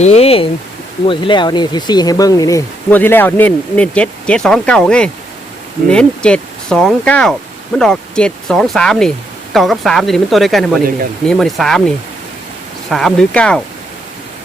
นี่งวดที่แล้วนี่ที่สี่ให้เบิ้งนี่นี่งวดที่แล้วเน้นเน้นเจ็ดเจ็ดสองเก้าไงอืมเน้นเจ็ดสองเก้ามันออกเจ็ดสองสามนี่เก้ากับสามตัวนี้มันตัวเดียวกันทั้งหมดนี่ตัวเดียวกันนี่มันสามนี่สามหรือเก้า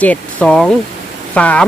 เจ็ดสองสาม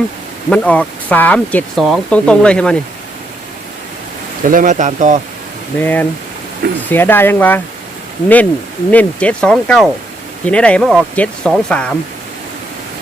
มันออกสามเจ็ดสองตรงๆเลยใช่ไหมนี่ก็เลยมาตามต่อแมนเสียดายยังวะเน้นเน้นเจ็ดสองเก้าทีไหนใดมันออกเจ็ดสองสาม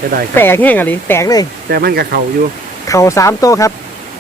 จะได้คแตรับกแห้งอะไรแตกเลย แต่มันกับเขาอยู่ เข่าสามโตวครับ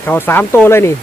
เข่าสามโตวเลยนี่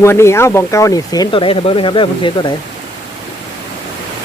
งวดนี้เอ้าบองเก้านี่เสียนตัวไหนทะเบิ้งนะครับเด้อผมเสียนตัวไหน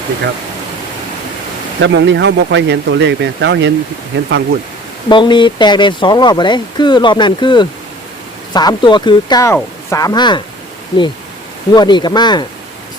นี่ครับแต่หมองนี่เฮาบ่ค่อยเห็นตัวเลขไหมแต่เฮาเห็นเห็นฟังพูดบองนี้แตกได้สองรอบไปเลยคือรอบนั้นคือสามตัวคือเก้าสามห้านี่งวดนี้กับมา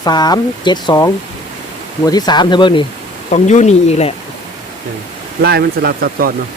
สามเจ็ดสองงวดที่สามทะเบิ้งนี่ต้องอยูนี่อีกแหละ ลายมันสลับซับซ้อนเนาะ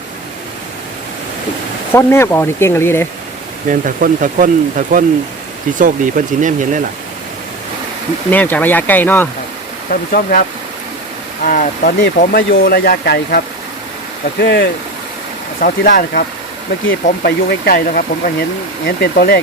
ค้นแนบออกนี่เก่งอะไรเลยแม่นถ้าคนถ้าคนถ้าคนสิโชคดีเพิ่นสิแนมเห็นเลยล่ะ แนบจากระยะใกล้เนาะท่านผู้ชมครับ อ่า ตอนนี้ผมมาอยู่ระยะไกลครับ ก็คือเสาทิล่านะครับ เมื่อกี้ผมไปอยู่ใกล้ๆนะครับ ผมก็เห็นเห็นเป็นตัวเลข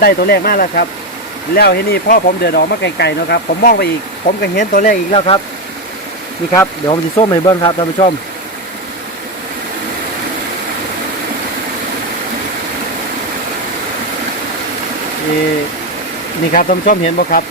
ได้ตัวเลขมากแล้วครับ แล้วทีนี้พ่อผมเดินออกมาไกลๆนะครับ ผมมองไปอีก ผมก็เห็นตัวเลขอีกแล้วครับ นี่ครับ เดี๋ยวผมจะส้มให้เบิ้งครับท่านผู้ชม นี่นี่ครับท่านผู้ชมเห็นบ่ครับ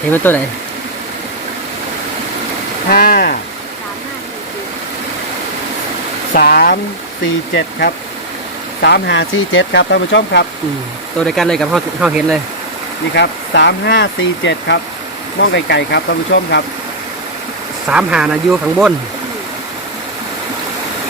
เห็นมันตัวไหนห้าสามสี่เจ็ดครับสามห้าสี่เจ็ดครับท่านผู้ชมครับ อืมตัวเดียวกันเลยกับเขาเขาเห็นเลย นี่ครับสามห้าสี่เจ็ดครับมองไกลๆครับท่านผู้ชมครับสามหานะอยู่ข้างบน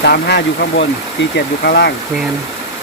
สามห้าอยู่ข้างบนสี่เจ็ดอยู่ข้างล่างแมน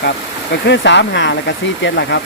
ครับ ก็คือสามห้าแล้วก็สี่เจ็ดแหละครับ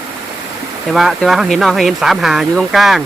แต่ว่าแต่ว่าเขาเห็นเนาะเขาเห็นสามหาอยู่ตรงกลาง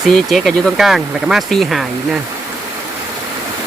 ซีเจกับอยู่ตรงกลาง แล้วก็มาซีหาอีกนะ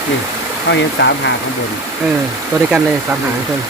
นี่เขาเห็นสามห้าข้างบน เออ ตัวเดียวกันเลยสามหาเพิ่น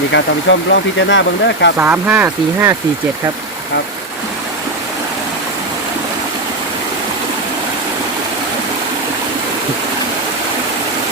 นี่ครับท่านผู้ชมลองพิจารณาเบิ่งเด้อครับสามห้าสี่ห้าสี่เจ็ดครับครับ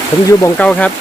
ผมอยู่บองเก้าครับ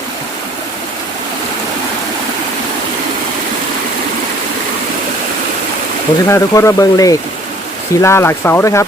ผมจะพาทุกคนมาเบิงเลขศิลาหลักเสาด้วยครับ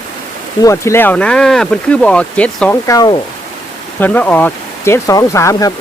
งวดที่แล้วนะเพิ่นคือบออกเจ็ดสองเก้าเพิ่นว่าออกเจ็ดสองสามครับ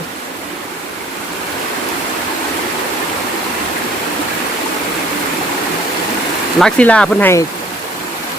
หลักศิลาเพิ่นให้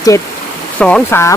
เจ็ดสองสาม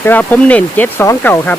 แต่ว่าผมเน้นเจ็ดสองเก่าครับ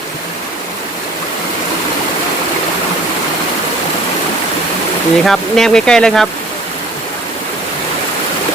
นี่ครับแนมใกล้ๆเลยครับ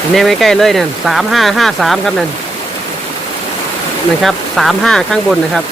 แนมใกล้เลยเนั่นสามห้าห้าสามครับนั่นนะครับสามห้าข้างบนนะครับ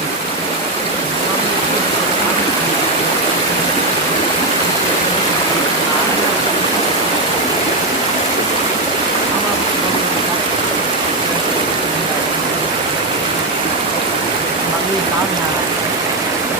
มันมีสามห้า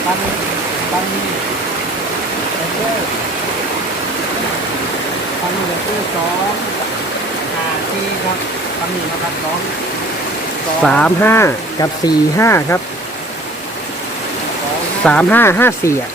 ตันตันเออตันเหลือคือสอง ห้าสี่ครับตันนี้นะครับสองสามห้ากับสี่ห้าครับสองสามห้าห้าสี่อะ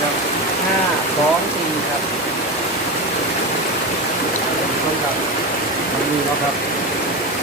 ครับห้าสองสี่ครับต้องครับมันมีแล้วครับ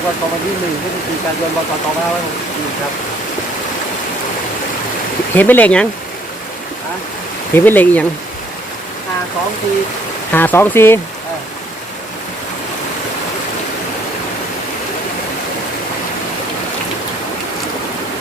วันต่อวันที่หนึ่งพฤศจิกายนวันต่อต่อมาวันที่ครับเห็นเป็นเลขหยังอะเห็นเป็นเลขอีหยังห้าสองสี่ หาสองสี่เออ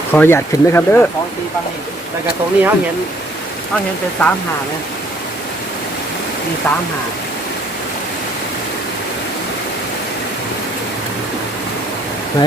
ขอหยาดขึ้นนะครับเด้อสองสี่ปังนี่แต่กระตรงนี้เขาเห็นเขาเห็นเป็นสามหาไหมมีสามหาไหน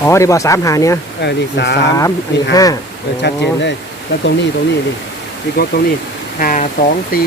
อ๋อเดี๋ยวบอกสามหาเนี่ยเออนี่นี่สาสามมอันนี้ห้าเออชัดเจนเลย แล้วตรงนี้ตรงนี้นี่นี่ก็ตรงนี้ ห้าสองสี่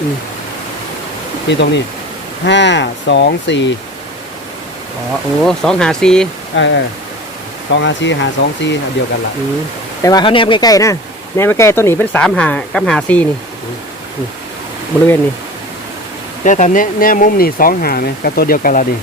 อืมนี่ตรงนี้ห้าสองสี่อ๋อโอ้สองหาสี่เออเออสองห้าสี่หาสองสี่อันเดียวกันละอืมแต่ว่าเขาแนบใกล้ๆนะแนบใกล้ๆตัวนี้เป็นสามหากับหาสี่นี่อืมบริเวณนี้แต่ตอนนี้แน่มุมนี่สองหาไหมกับตัวเดียวกันละดิ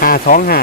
หาสองหา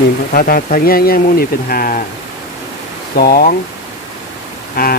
นี่ถ้าถ้าถ้าแง่แง่มุมนี่เป็นหาสอง ห้า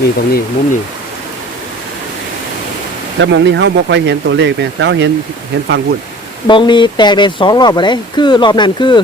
นี่ตรงนี้มุมนี้แต่มองนี่เฮาบ่ค่อยเห็นตัวเลขไหมแต่เฮาเห็นเห็นฟังพูดบองนี้แตกได้สองรอบไปเลยคือรอบนั้นคือ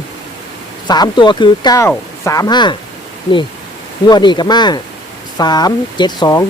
สามตัวคือเก้าสามห้านี่ งวดนี้กับมาสามเจ็ดสอง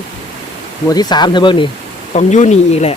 งวดที่สามเธอเบิ่งนี่ต้องอยูนี่อีกแหละ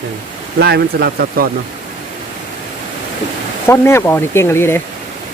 เออลายมันสลับซับซ้อนเนาะคนแนบออกนี่เก่งอะไรเด้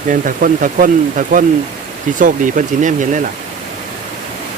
แม่นถ้าคนถ้าคนถ้าคนสิโชคดีเพิ่นสิแนมเห็นเลยล่ะ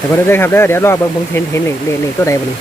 แต่ก็ได้ครับเด้อเดี๋ยวรอเบิ่งผมเห็นเห็นเลขเลขเลขตัวใดบ่นี่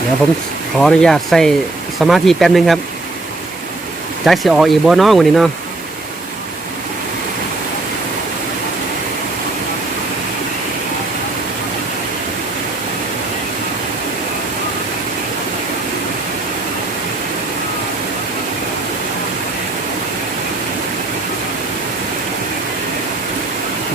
เดี๋ยวผมขออนุญาตใส่สมาธิแป๊บหนึงครับจักสิออกอีกบ่น้องวันนี้เนาะ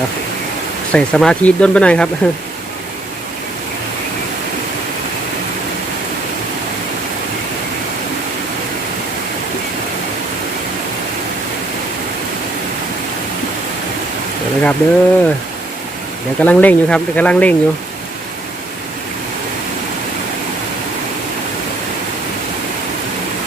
ดี๋ยวใส่สมาธิด้นไปหน่อยครับเดี๋ยวนะครับเด้อเดี๋ยวกำลังเร่งอยู่ครับกำลังเร่งอยู่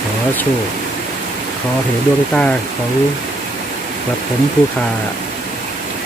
ขอโชคขอเห็นดวงตาของกระผมภูขา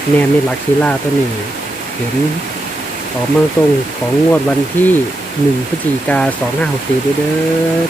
แนมในหลักศิลาตัวหนี้เห็นออกมาตรงของงวดวันที่หนึ่งพฤศจิกาสองห้าหกสี่เด้อ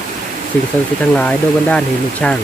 สิ่งศักดิ์สิทธิ์ทั้งหลายโดยบันดาเห็นลูกช่าง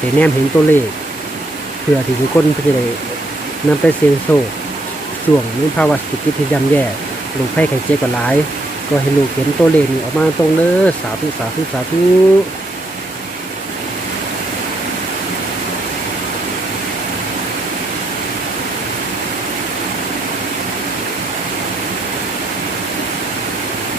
เห็นแนมเห็นตัวเลขเพื่อที่ทุกคนเพื่อจะได้นำไปเสียงโศกช่วงนี้ภาวะเศรษฐกิจที่ย่ำแย่ลูกไพ่ไข่เจ๊กว่าหลาย ก็ให้ลูกเห็นตัวเลขนี้ออกมาตรงเด้อสาธุสาธุสาธุ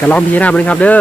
กระล้อมพิจารณาไปนะครับ เด้อ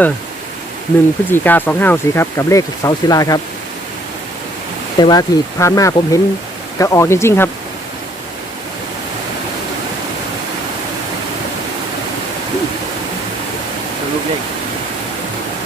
หนึ่งพฤศจิกาสองห้าสี่ครับ กับเลขเสาศิลาครับ แต่ว่าที่ผ่านมาผมเห็นกระออกจริง ๆ ครับ สรุปเลข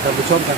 ท่านผู้ชมครับ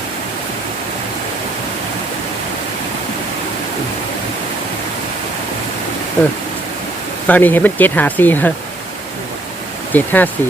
ฝั่งนี้เห็นเป็นเจ็ดหาสี่ครับเจ็ดห้าสี่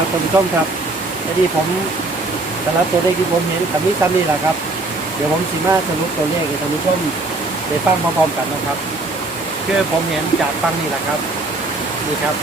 ครับท่านผู้ชมครับไอ้ที่ผมแต่ละตัวเลขที่ผมเห็นกับนี้ซ้ำนี่แหละครับ เดี๋ยวผมสิมาสรุปตัวเลขให้ท่านผู้ชมได้ฟังพร้อมๆกันนะครับ คือผมเห็นจากฟังนี่แหละครับนี่ครับ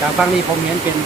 จากฟังนี้ผมเห็นเป็น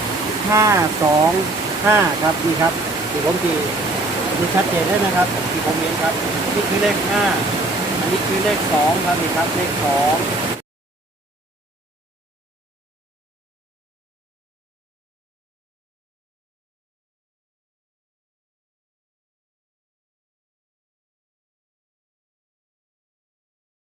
ห้าสองห้าครับนี่ครับที่ผมตีดูชัดเจนได้นะครับที่ผมเห็นครับนี่คือเลขห้าอันนี้คือเลขสองครับนี่ครับเลขสอง